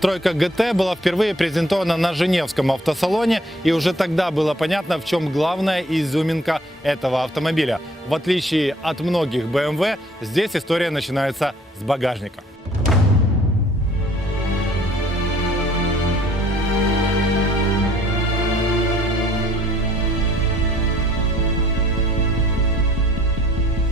Тройка ГТ была впервые презентована на Женевском автосалоне, и уже тогда было понятно, в чем главная изюминка этого автомобиля. В отличие от многих BMW, здесь история начинается с багажника.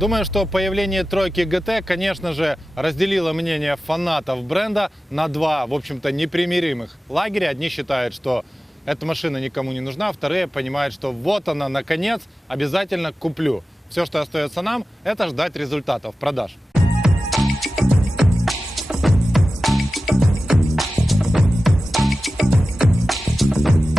Думаю, что появление тройки ГТ, конечно же, разделило мнение фанатов бренда на два, в общем-то, непримиримых лагеря. Одни считают, что эта машина никому не нужна, вторые понимают, что вот она, наконец, обязательно куплю. Все, что остается нам, это ждать результатов продаж.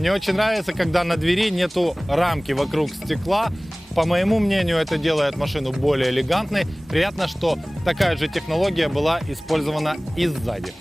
Мне очень нравится, когда на двери нету рамки вокруг стекла. По моему мнению, это делает машину более элегантной. Приятно, что такая же технология была использована и сзади.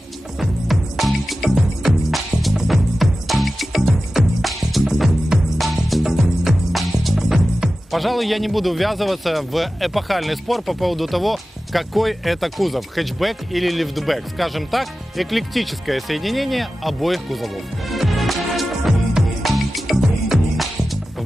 Пожалуй, я не буду ввязываться в эпохальный спор по поводу того, какой это кузов, хэтчбэк или лифтбэк. Скажем так, эклектическое соединение обоих кузовов.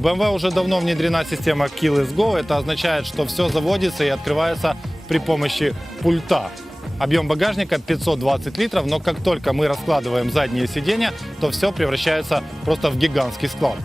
BMW уже давно внедрена система is Go. Это означает, что все заводится и открывается при помощи пульта. Объем багажника 520 литров, но как только мы раскладываем задние сиденья, то все превращается просто в гигантский склад.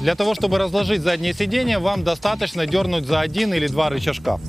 Для того, чтобы разложить задние сиденья, вам достаточно дернуть за один или два рычажка.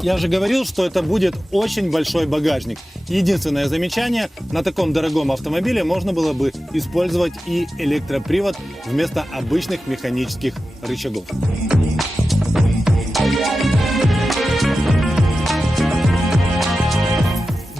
Я же говорил, что это будет очень большой багажник. Единственное замечание, на таком дорогом автомобиле можно было бы использовать и электропривод вместо обычных механических рычагов.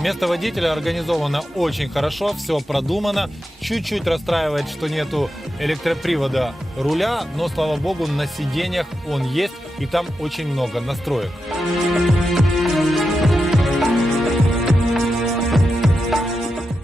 Место водителя организовано очень хорошо, все продумано. Чуть-чуть расстраивает, что нету электропривода руля, но, слава богу, на сиденьях он есть, и там очень много настроек.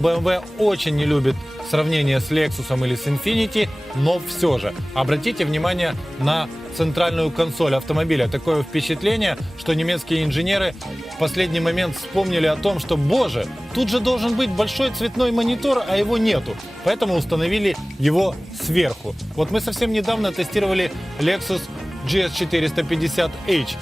BMW очень не любит сравнение с Lexus или с Infiniti, но все же обратите внимание на центральную консоль автомобиля. Такое впечатление, что немецкие инженеры в последний момент вспомнили о том, что, боже, тут же должен быть большой цветной монитор, а его нету. Поэтому установили его сверху. Вот мы совсем недавно тестировали Lexus GS450H.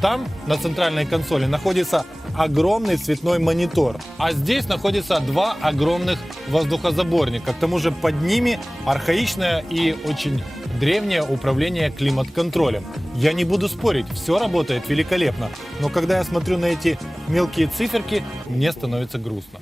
Там на центральной консоли находится огромный цветной монитор. А здесь находится два огромных воздухозаборника. К тому же под ними архаичное и очень древнее управление климат-контролем. Я не буду спорить, все работает великолепно. Но когда я смотрю на эти мелкие циферки, мне становится грустно.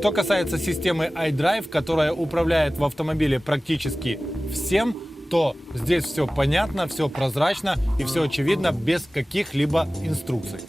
Что касается системы iDrive, которая управляет в автомобиле практически всем, то здесь все понятно, все прозрачно и все очевидно без каких-либо инструкций.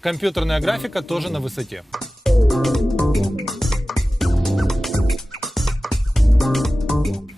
Компьютерная графика тоже на высоте.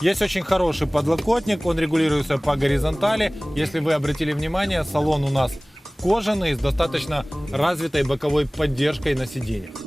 Есть очень хороший подлокотник, он регулируется по горизонтали. Если вы обратили внимание, салон у нас кожаный с достаточно развитой боковой поддержкой на сиденьях.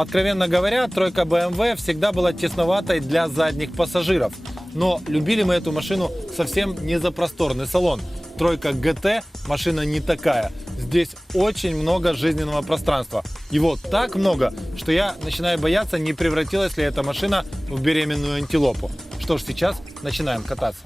Откровенно говоря, тройка BMW всегда была тесноватой для задних пассажиров. Но любили мы эту машину совсем не за просторный салон. Тройка GT машина не такая. Здесь очень много жизненного пространства. Его так много, что я начинаю бояться, не превратилась ли эта машина в беременную антилопу. Что ж, сейчас начинаем кататься.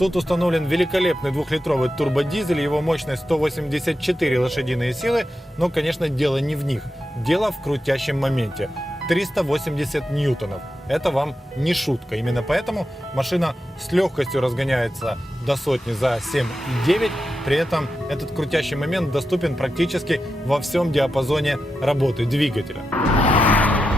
Тут установлен великолепный двухлитровый турбодизель, его мощность 184 лошадиные силы, но, конечно, дело не в них. Дело в крутящем моменте. 380 ньютонов. Это вам не шутка. Именно поэтому машина с легкостью разгоняется до сотни за 7,9. При этом этот крутящий момент доступен практически во всем диапазоне работы двигателя.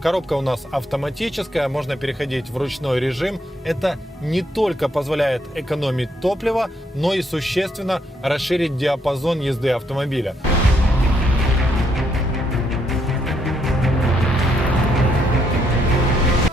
Коробка у нас автоматическая, можно переходить в ручной режим. Это не только позволяет экономить топливо, но и существенно расширить диапазон езды автомобиля.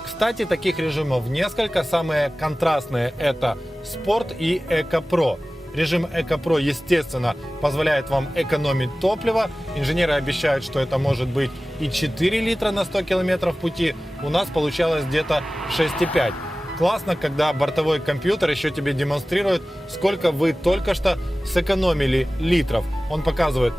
Кстати, таких режимов несколько. Самые контрастные это Спорт и Эко Про. Режим Эко Про, естественно, позволяет вам экономить топливо. Инженеры обещают, что это может быть и 4 литра на 100 километров пути. У нас получалось где-то 6,5. Классно, когда бортовой компьютер еще тебе демонстрирует, сколько вы только что сэкономили литров. Он показывает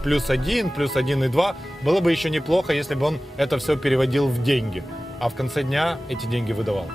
плюс 1, плюс 1,2. Было бы еще неплохо, если бы он это все переводил в деньги. А в конце дня эти деньги выдавал.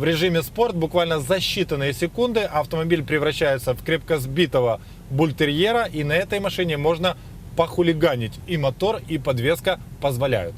В режиме спорт буквально за считанные секунды автомобиль превращается в крепко сбитого бультерьера, и на этой машине можно похулиганить. И мотор, и подвеска позволяют.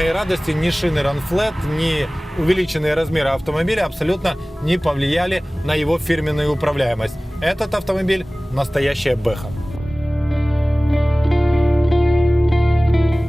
Моей радости ни шины Runflat, ни увеличенные размеры автомобиля абсолютно не повлияли на его фирменную управляемость. Этот автомобиль настоящая бэха.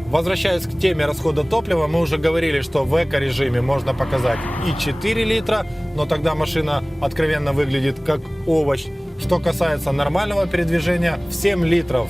Возвращаясь к теме расхода топлива, мы уже говорили, что в эко-режиме можно показать и 4 литра, но тогда машина откровенно выглядит как овощ. Что касается нормального передвижения, в 7 литров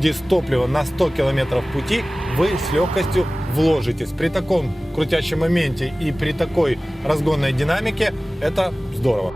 дистоплива на 100 километров пути вы с легкостью вложитесь. При таком крутящем моменте и при такой разгонной динамике это здорово.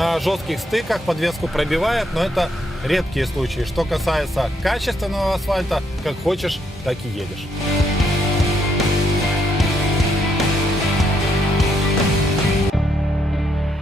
На жестких стыках подвеску пробивает, но это редкие случаи. Что касается качественного асфальта, как хочешь, так и едешь.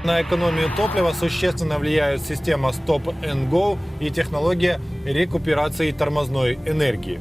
На экономию топлива существенно влияют система Stop and Go и технология рекуперации тормозной энергии.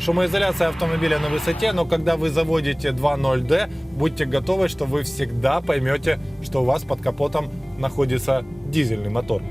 Шумоизоляция автомобиля на высоте, но когда вы заводите 2.0D, будьте готовы, что вы всегда поймете, что у вас под капотом находится дизельный мотор.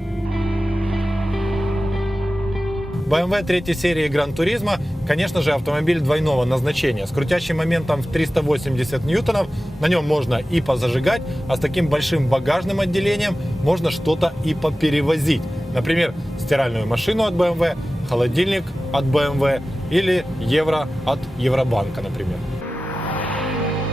BMW 3 серии Gran Turismo, конечно же, автомобиль двойного назначения. С крутящим моментом в 380 ньютонов на нем можно и позажигать, а с таким большим багажным отделением можно что-то и поперевозить. Например, стиральную машину от BMW, холодильник от BMW или евро от Евробанка, например.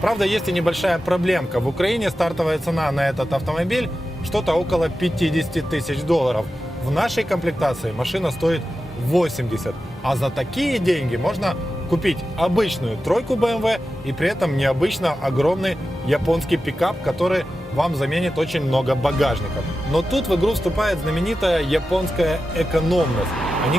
Правда, есть и небольшая проблемка. В Украине стартовая цена на этот автомобиль что-то около 50 тысяч долларов. В нашей комплектации машина стоит 80. А за такие деньги можно купить обычную тройку BMW и при этом необычно огромный японский пикап, который вам заменит очень много багажников. Но тут в игру вступает знаменитая японская экономность. Они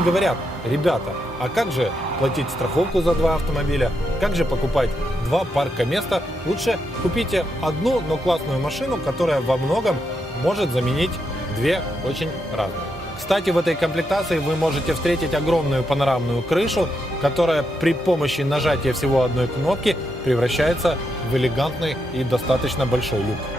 говорят, ребята, а как же платить страховку за два автомобиля? Как же покупать два парка места? Лучше купите одну, но классную машину, которая во многом может заменить две очень разные. Кстати, в этой комплектации вы можете встретить огромную панорамную крышу, которая при помощи нажатия всего одной кнопки превращается в элегантный и достаточно большой люк.